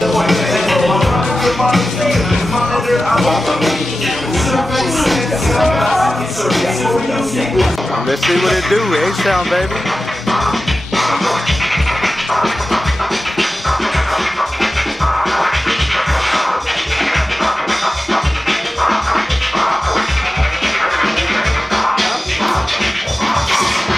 Let's see what it do. H-Town, baby.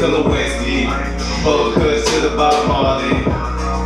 Killer whiskey, Bubba Kush to the Bob Marley.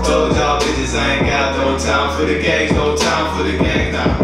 Told y'all bitches I ain't got no time for the gangs, no time for the gang now.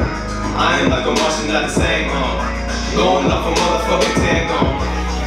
I ain't like a Martian, not the same, huh? Going up a motherfucking tank on.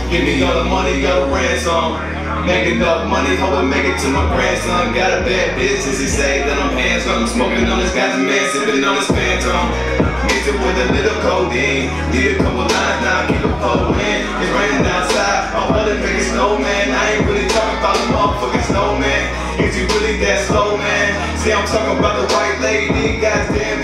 Give me all the money, got a ransom. Make enough money, hope I make it to my grandson. Got a bad business, he say that I'm handsome. Smoking on this guy's man, sipping on his phantom. Mix it with a little codeine. Need a couple lines now, keep a pole in. It's raining outside, I'm to make a snowman. I ain't really talking about the motherfucking snowman. Is you really that slow, man? See, I'm talking about the white lady. Goddamn,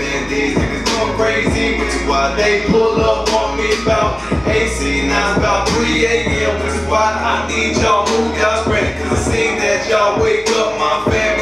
man, these niggas going crazy. Which is why they pull up on me about AC. Now it's about 3 a.m. Which is why I need y'all move y'all spread. Cause it seems that y'all wake up my family.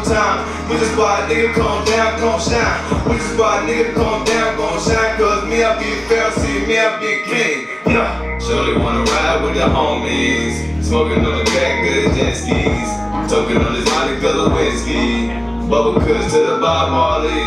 No time. Which is why nigga come down, gon' shine. Which is why nigga come down, gon' shine. Cause me, I be Pharisee, me, I be king. Yeah. Surely wanna ride with the homies. Smoking on the back of the jet skis. Talking on this Monte Killer whiskey. Bubba Kush to the Bob Marley.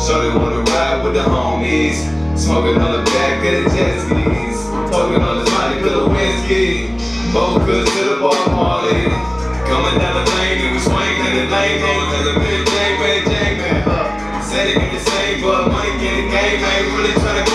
Shorty wanna ride with the homies. Smoking on the back of the jet skis. Talking on this Monte Killer whiskey. Bubba Kush to the Bob Marley. Coming down the lane, we swing in the lane. Rolling to the big jang, bang, jang, man. Said it ain't the same, but money get the game. Ain't really tryna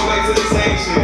same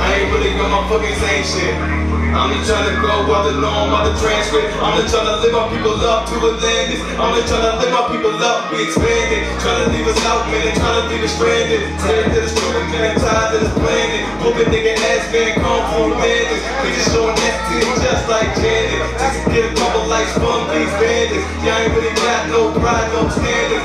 I ain't really got my fucking same shit. I'm just trying to go by the norm, by the transcript. I'm just trying to live my people up to Atlantis. I'm just trying to live my people up, we expanded. Trying to leave us out, man, and trying to leave us stranded. Tired to the stupid, man, tired of this planet. Whooping nigga ass, man, kung fu bandits. We just showing that titty just like Janet. Just to get a couple likes from these bandits. Y'all ain't really got no pride, no standards.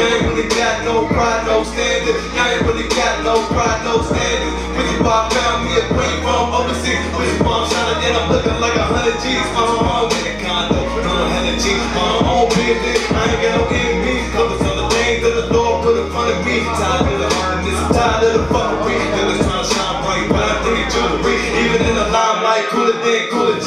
Y'all ain't really got no pride, no standards. Y'all ain't really no pride, no standards. Which is I found me a queen from overseas. Which is why I'm get I'm looking like a hundred G's. My home in a condo, on a hundred G's. My own business, I ain't got no enemies. Some of the things that the Lord put in front of me. Tired of the hardness, tired of the fuckery. Niggas trying to shine bright, but I think it's jewelry. Even in the limelight, cooler than cooler G.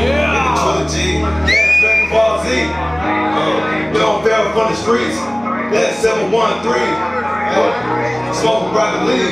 Yeah. OG. Yeah, Dragon Ball Z. Uh, we don't fail from the streets. That's 713. Smoking broccoli.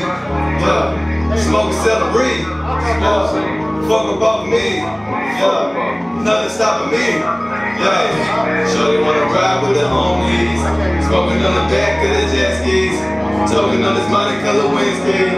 Yeah. Smoking celery. Yeah. Fuck about me. Yeah. Nothing stopping me. Yeah. Sure you wanna ride with the homies. Smoking on the back of the jet skis. Talking on this Monica Lewinsky.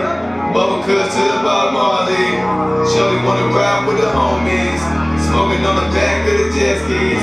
Bubba Kush to the Bob Marley. Shorty wanna ride with the homies. Smoking on the back of the jet skis.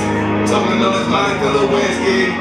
Talking on this Monica Lewinsky.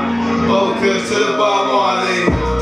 Bubba Kush to the Bob Marley.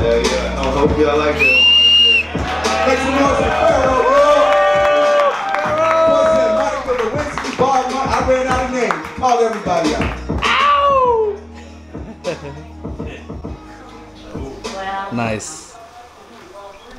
Yeah, yeah. Monica Lewinsky, Bob Marley. I ran out of names. Call everybody out. Nice.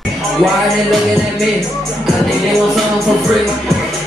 Why are they looking at me? I think they want something for free.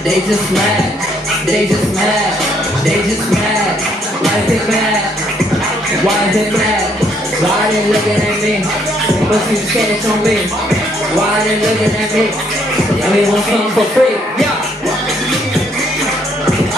They just mad. They just mad. They just mad. Why is they mad? Why is they mad? Why they looking at me? They must be on me. Why they looking at me? I mean, want something for free. Yeah.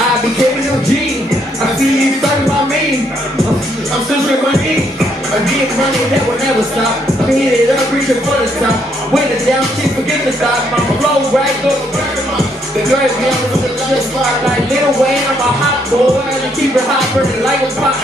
I be giving you G. I see you talking about me. I'm, still drinking I get money that will never stop. I hit it up, reaching for the top. When the down shit, forget the stop. My flow right up. The girls young, just like Lil Wayne. I'm a hot boy, and keep it hot, burning like a pot.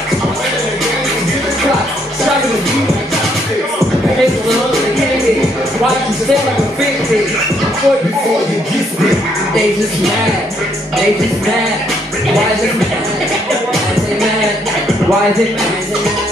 Shot in the deep. Hey, love, the candy. Watch you stay like a fifty. Before, you get spit. They just mad. They just mad. Why is it mad? Why is it mad? Why?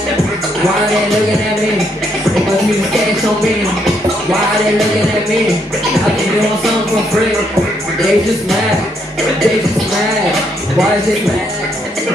Why they looking at me? They must be cash on me. Why are they looking at me? I they want something for free. They just mad. They just mad. Why is it mad?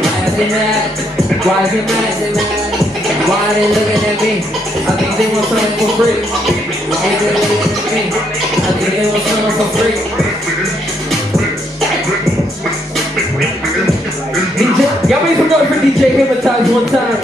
Why is it mad? Why is it mad? Why they looking at me? I think they want something for free. Why they looking at me? I think they want something for free. Y'all make some noise for DJ Hypnotize one time.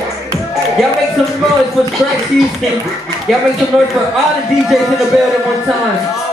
Y'all make some noise for Strax Houston. Y'all make some noise for all the DJs in the building one time.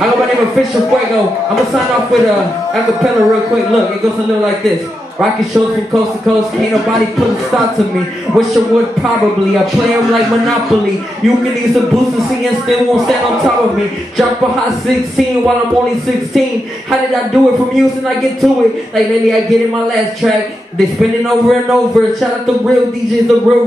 I go by the name of Official Fuego. I'm gonna sign off with a acapella real quick. Look, it goes a little like this. Rocket shows from coast to coast, can't nobody put a stop to me. Wish I would probably. I play 'em like Monopoly. You can use a boost to see and still won't stand on top of me. Drop a hot 16 while I'm only 16. How did I do it from Houston? I get to it. Like maybe I get in my last track. They spinning over and over. Shout out the real DJs, the real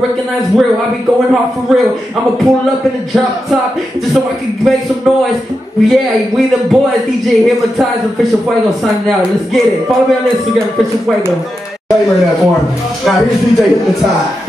recognize real. I be going hard for real. I'ma pull up in the drop top just so I can make some noise. Yeah, we the boys, DJ Hypnotize Official Fuego signing out. Let's get it. Follow me on Instagram, Official Fuego. Flavor that for him. Now here's DJ Hypnotize.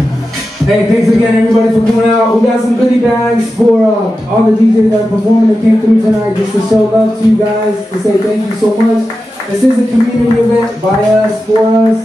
Hey, thanks again everybody for coming out. We got some goodie bags for uh, all the DJs that are performing that came through tonight just to show love to you guys, to say thank you so much. This is a community event by us, for us.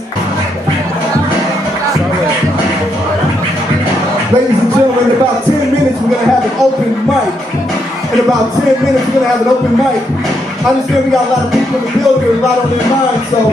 Ladies and gentlemen, in about 10 minutes, we're going to have an open mic. In about 10 minutes, we're going to have an open mic. I understand we got a lot of people in the building, a lot on their mind, so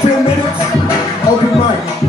10 minutes, open mic.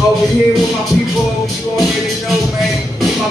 Over here with my people, you already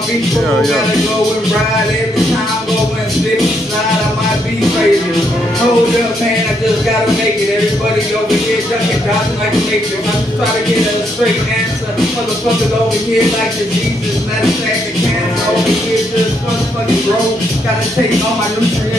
man. With Yeah, yeah. gotta go and ride every time, go and slip and slide. I might be crazy. Hold up, man, I just gotta make it. Everybody over here ducking, dodging like a matrix. I just try to get a straight answer. Motherfuckers over here like the Jesus, not a sack of cancer. Over here just motherfucking grow. Gotta take all my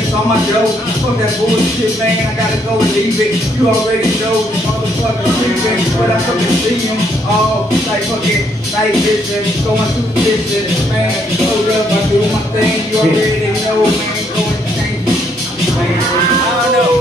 nutrients, all my dough. Fuck that bullshit, man. I gotta go and leave it. You already know the motherfucking creeping, but I fucking see 'em all like fucking night vision, going through vision, man. Hold up, I do my thing. You already know, man. Going change.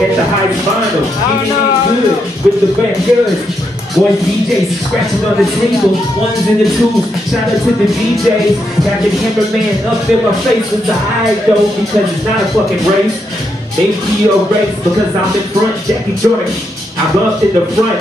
at the high final. Eating good with the band goods. Boy, DJs scratching on the table, ones and the twos. Shout out to the DJs. Got the cameraman up in my face with the eye though, because it's not a fucking race. Maybe a race because I'm in front, Jackie Jordan. I'm up in the front.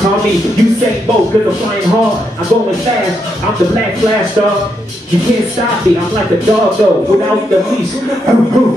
Call me Usain Bolt cause I'm flying hard. I'm going fast. I'm the black flash dog. You can't stop me. I'm like a dog though, without the leash.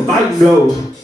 I know.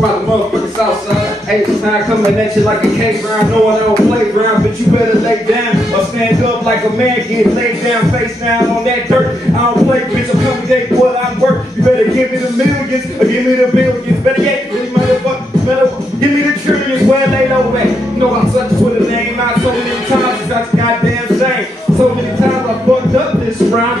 About the motherfucking south side. Hey, time coming at you like a cake knowing I don't play but you better lay down or stand up like a man, get laid down, face down on that dirt. I don't play, bitch, I'm coming get what I'm worth. You better give me the millions or give me the billions. Better yet, me motherfucker, better give me the trillions where they know at. You know I'm such with a name out so many times, it's such a goddamn shame. So many times I fucked up this round,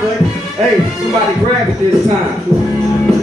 but hey, somebody grab it this time.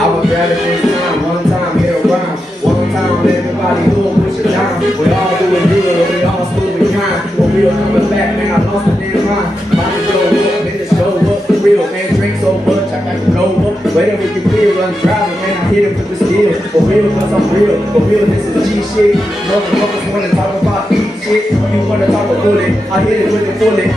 I would it this time, one time, a rhyme. One time, everybody doing push it down. We all doing good, we all smooth and kind. When we were coming back, man, I lost the damn mind. Body show up, man, the show up for real, man. Drink so much, I got to up. Whatever you feel, run driving, man. I hit it with the steel. For real, cause I'm real. For real, this is G shit. Motherfuckers wanna talk about beat shit. You wanna talk a bullet, I hit it with the bullet.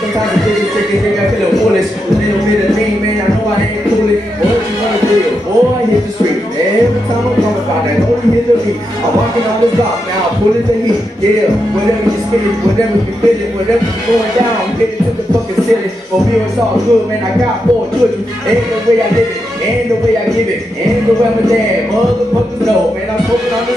Sometimes the bitches take it, they got feel foolish. A little bit of lean, man, I know I ain't cool it. But what you wanna do? Boy, I hit the street. Every time I'm coming by, that only hit the beat. I'm walking on this block, now pulling the heat. Yeah, whatever you spit it, whatever you feel it, whatever you going down, hit it to the fucking ceiling. For real, it's all good, man. I got four children. And the way I live it, and the way I give it, and the way I'm a dad. Motherfuckers know, man, I'm smoking on the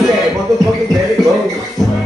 stand. Motherfuckers let it go.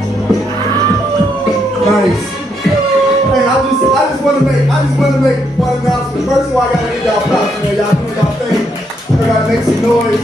Nice. Hey, I just, I just want to make, I just want to make one announcement. First of all, I gotta give y'all props, man. Y'all doing y'all thing. Everybody make some noise.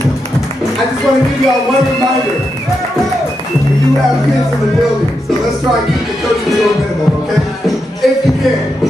I just want to give y'all one reminder. We do have kids in the building, so let's try and keep the coaching to a minimum, okay? If you can.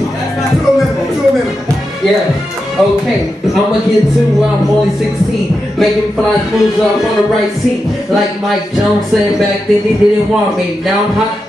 To a minimum, to a minimum. Yeah, okay, I'ma get to I'm only 16 Making fly moves up on the right seat Like Mike Jones said back then, he didn't want me Now I'm hot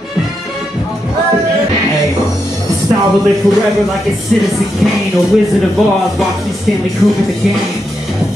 star will live forever like a Citizen Kane or Wizard of Oz. Watch me Stanley Kubrick the game.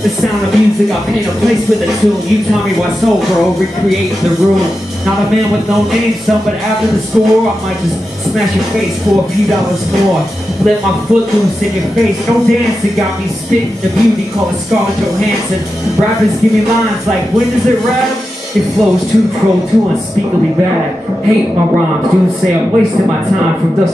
The sound of music, I paint a place with a tune. You tell me what's over, or recreate the room. Not a man with no name, son, but after the score, I might just smash your face for a few dollars more. Let my foot loose in your face. No dancing, got me spitting the beauty called Scarlett Johansson. Rappers give me lines like, when does it rap? It flows too pro, too unspeakably bad. Hate my rhymes, dudes say I'm wasting my time. From dusk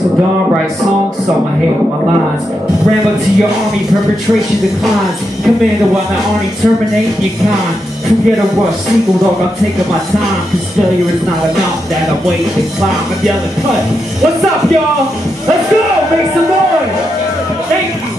till dawn, write songs, so I hate my lines. Ram up to your army, perpetration declines. Commander, while my army terminate your kind. Forget a rush, single dog, I'm taking my time. Cause failure is not enough, that I'm waiting to climb. I'm yelling, cut. What's up, y'all? Let's go, make some noise. Thank you.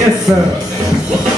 Yes, sir.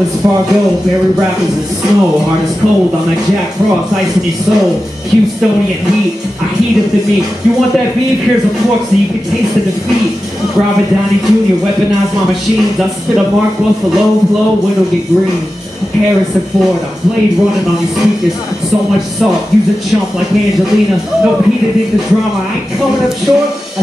Flow is Fargo, berry rappers is snow, heart is cold, I'm like Jack Frost, ice in your soul, Houstonian heat, I heat up the meat, you want that beef, here's a fork so you can taste the defeat, Robert Downey Jr., weaponize my machines, I spit a Mark Ruffalo flow, window get green, Harrison Ford, I'm blade running on these speakers. So much salt, use a chump like Angelina. No Peter in the drama, I ain't coming up short. I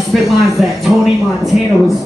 spit lines that Tony Montana was.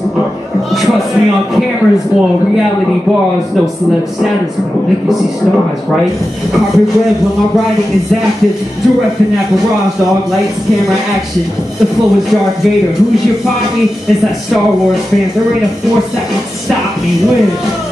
Trust me, on camera is more reality bars, no celeb status, make you see stars, right? Carpet red when my writing is active. Directing that barrage, dog, lights, camera, action. The flow is Darth Vader. Who's your party? It's that Star Wars fan. There ain't a force that can stop me. Win.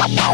I'm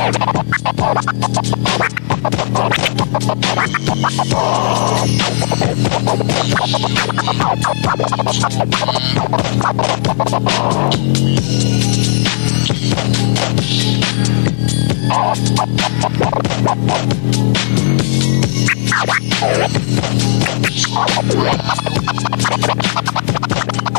I'm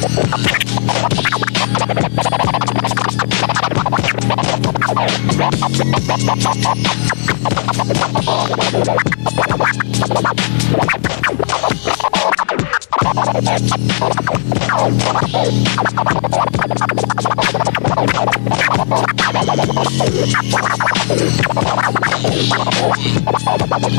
I'm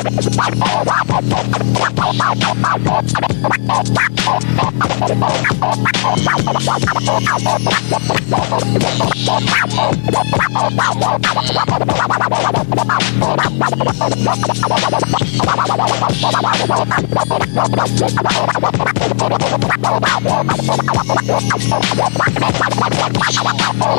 I'm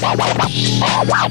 Wow, wow,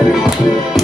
Música